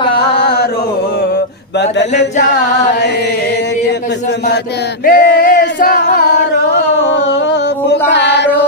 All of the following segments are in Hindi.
पुकारो बदल जाएगी किस्मत बेसहारो पुकारो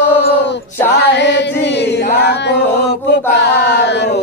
शायद जिला को पुकारो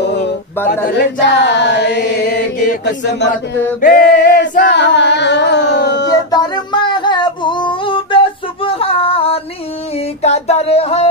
बदल जाएगी किस्मत बेसहारो ये दर महबूब सुबहानी का दर है।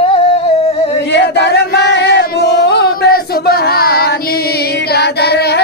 ये दर महबूब सुबहानी का दर है।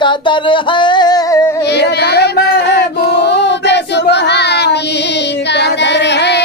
का दर है। ये दर महबूब सुबहानी का दर है।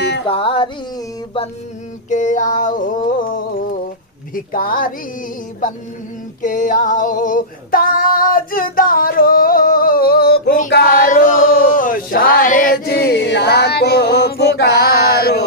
भिकारी बन के आओ भिकारी बन के आओ ताजदारो पुकारो शाहे जिला को पुकारो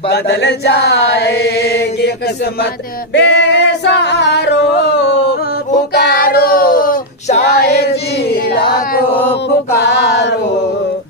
बदल जाएगी किस्मत बेसहारो। को पुकारो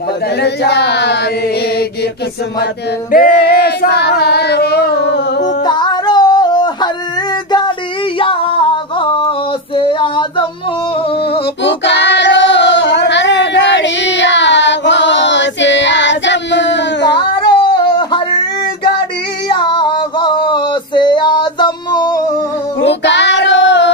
बदल जाएगी किस्मत। बेसहारो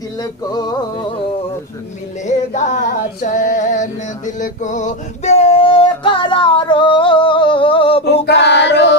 दिल को मिलेगा चैन, दिल को बेकरारो, पुकारो,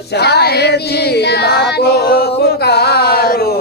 शायद जिला को पुकारो,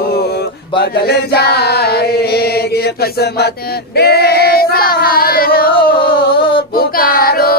बदल जाएगी किस्मत, बेसहारो, पुकारो,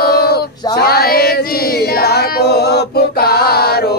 शायद जिला को पुकारो,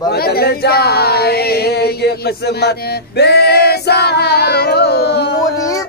बदल जाएगी किस्मत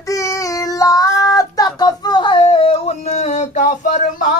दिला तकफ है उनका फरमान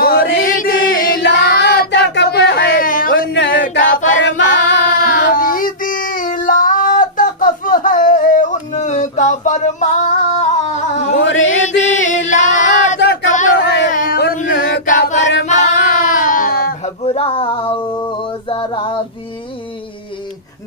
मुरीदी ला तकब है उनका फरमान। मुरीदी ला तकफ है उनका फरमान। मुरीदी ला तकब है उनका फरमान। घबराओ जरा भी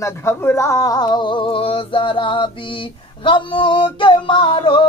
घबराओ, जरा भी गम के मारो।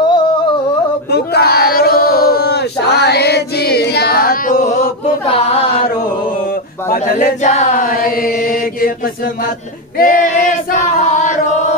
पुकारो, शाहे जिया को पुकारो। बदल जाएगी किस्मत बेसहारो।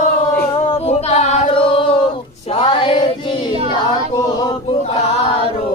पुकारो, शाहे जिया को पुकारो।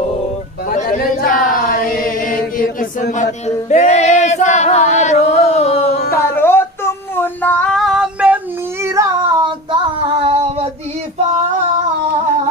बदल जाएगी किस्मत बेसहारो।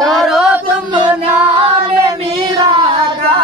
करो तुम नाम मीरा का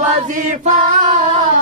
वजीफा।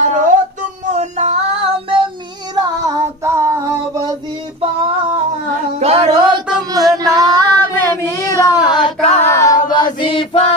करो तुम नाम मीरा का वजीफा। करो तुम नाम मीरा का वजीफा।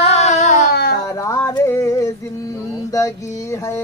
खरारे ज़िंदगी है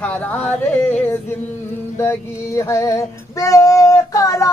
खरारे ज़िंदगी है बेकरारो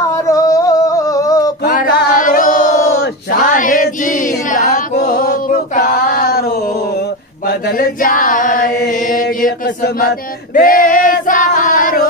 बदल जाएगी किस्मत बेसहारो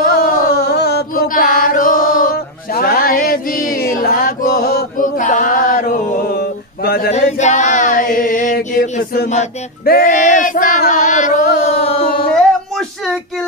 पुकारो शाहे जीला को पुकारो। बदल जाएगी किस्मत बेसहारो। मुश्किल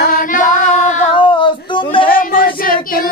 बनाना तुम्हें मुश्किल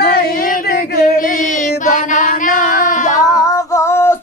नहीं बिगड़ी बनाना?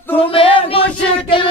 तुम्हें मुश्किल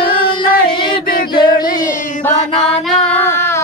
नहीं बिगड़ी बनाना?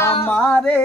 हमारे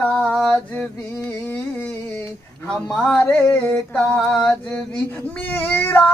काज भी हमारे काज भी मीरा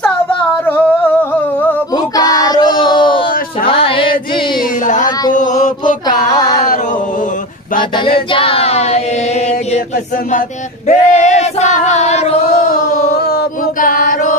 सवारो पुकारो शायद जिला को पुकारो बदल जाएगी किस्मत बेसहारो पुकारो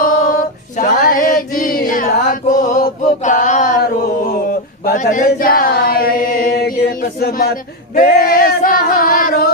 शायद जिला को पुकारो बदल जाएगी किस्मत बेसहारो।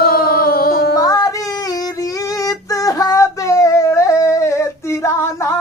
तुम्हारी रीत है बेड़े तिराना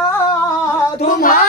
तुम्हारी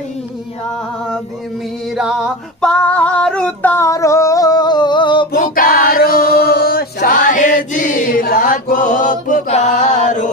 मोरी नैया भी मीरा, पार उतारो पुकारो, शाहे जिला को पुकारो,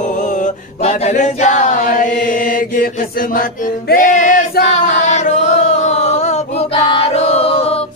बदल जाएगी किस्मत बेसहारो पुकारो,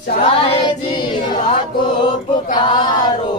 शाहे जिला को पुकारो,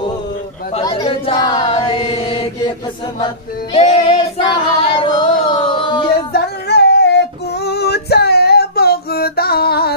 बदल जाएगी किस्मत बेसहारो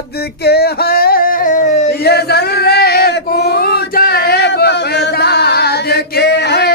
बगदाद के है। ये जर्रे कूचे बगदाद के है।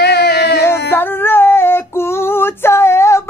ये जर्रे कुछ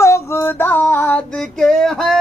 बगदाद के है।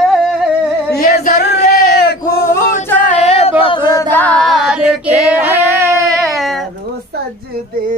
ये जर्रे कूचे बगदाद के है। करो सज दे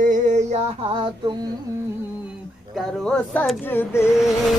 यहाँ तुम करो सज दे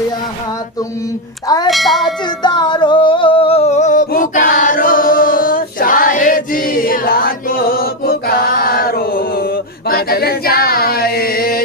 यहाँ तुम। ऐ ताजदारो बदल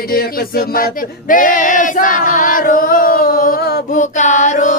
जाएगी किस्मत बेसहारो पुकारो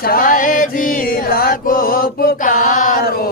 शाये जिला को पुकारो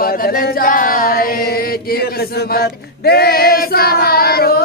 बदल जाए जाएगी किस्मत बेसहारो।